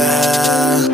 yeah,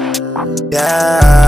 yeah.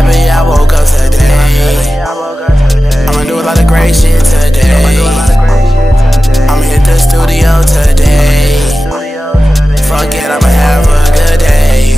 Happy I woke up today. I'ma do a lot of great shit today. I'ma hit the studio today. Fuck it, I'ma have a good day.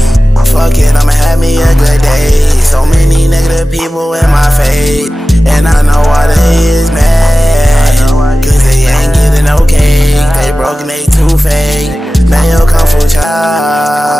Fuck it, I'ma have me a good day. So many negative people in my face. And I know why they is mad. Cause they ain't getting no cake. They broke and they too fake. Mayo Kung Fu Cha.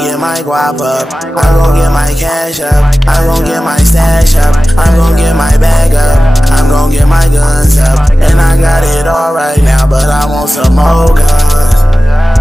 I'ma get my guap up. I'm gon' get my cash up. I'm gon' get my stash up. I'm gon' get my bag up. I'm gon' get my guns up. And I got it all right now, but I want some more guns.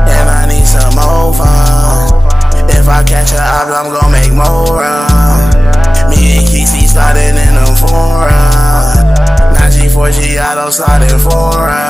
And I need some more fun. If I catch a op, I'm gon' make more runs. Me and Kesey sliding in them forums. Now G4G, I don't slide in forums.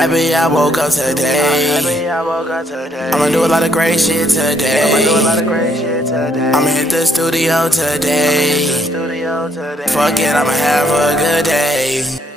Happy I woke up today. I'ma do a lot of great shit today. I'ma hit the studio today. Fuck it, I'ma have a good day.